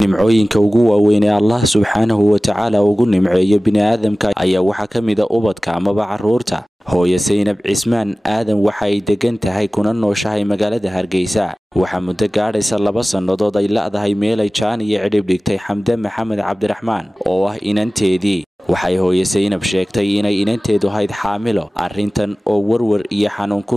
nimcooyinka ugu waaweyn ee allah subxaanahu watacaala ugu nimceeyo bini'aadamka ayaa waxaa ka mid a ubadka amaba carruurta hooye saynab cismaan aadan waxa ay degan tahay kuna nooshahay magaalada hargeysa. Waxaa muddo gaadhaysa laba sannadood ay la'dahay meelay jaan iyo cidhib dhigtay xamde maxamed cabdiraxmaan oo ah inanteedii. Waxay hooye saynab sheegtay inay inanteedu hayd xaamilo arrintan oo warwar iyo xanuun ku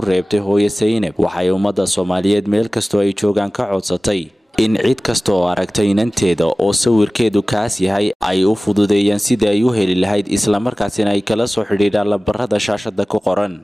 reebtay hooye saynab. Waxay ummadda soomaaliyeed meel kastoo ay joogaan ka codsatay in cid kasta oo aragtay inanteeda oo sawirkeedu kaas yahay ay u fududeeyaan sidii ay u heli lahayd islamarkaasina ay kala soo xidhiidhaan lambarada shaashada ku qoran.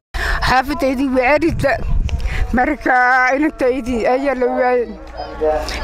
Xaafadaydii waaridba marka inantaydii ayaa la waayey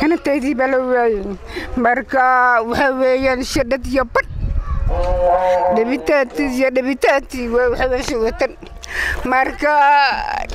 inantaydii baa la waayey marka waxaa weeyaan shadhad iyo badh dhibitaantii iyo dhibitaantii waxaa watan marka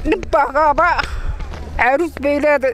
dhib baa qaaba. Caruus bay leeday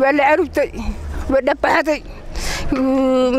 waa la carubtay waa dhabaxday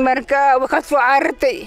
marka waa ka soo carartay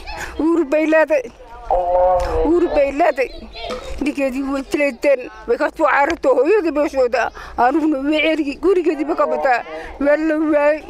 uur bay leeday uur bay leeday ninkeedii way jilayteen way ka soo carartay hooyadii bay soodaa anuguna way cerigi gurigeediiba ka bataa waa la waayey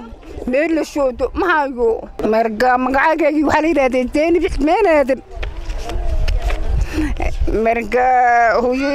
meel la soodo ma hayo marka magacaageygii waxaa la yidhahdee deeni bixmeenaadan marka hooyo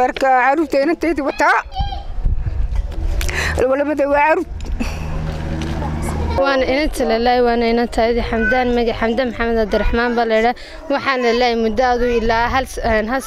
marka carruurta inanteedii wataa labada waa waana inanta lalaay waana inantaadi xamdaan maga xamdaan maxamed cabdiraxmaan baa waxaan lalaay muddo adu ilaa hal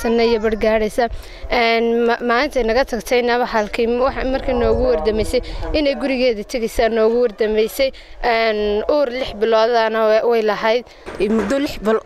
sanno iyo bargaadhaysa maalinta naga tagtaynaba halkii markii noogu wardamaysay inay gurigeeda tegaysaa noogu wardamaysay uur lix biloodana way lahayd. Muddo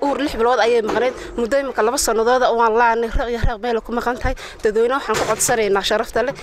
uur lix bilood ayay maqnayd. Muddo imika laba sannadooda waan laanay raq iyo raq meela ku maqan tahay. Dadweyne waxaan ku codsanaynaa sharafta leh.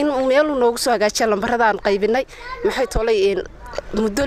In meeluu noogu soo hagaajiya lambarada aan qaybinay maxay tolay muddo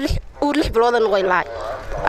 uur lix biloodan way lahay.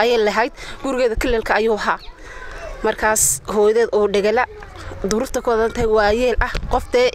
Ayay lahayd gurigeeda kililka ayuu ahaa. Markaas hooyadeed oo dhegala duruurta koodantahay waayeel ah. Qof dee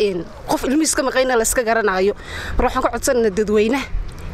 qof ilmihiis ka maqayna layska garanaayo. Mar waxaan ka codsanayna dadweynaha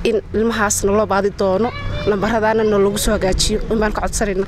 in ilmahaas naloo baadi doono lambaradaana nalagu soo hagaajiyo. In baan ka codsanayna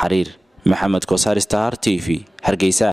xariir maxamed kosaar star t v. Hargeysa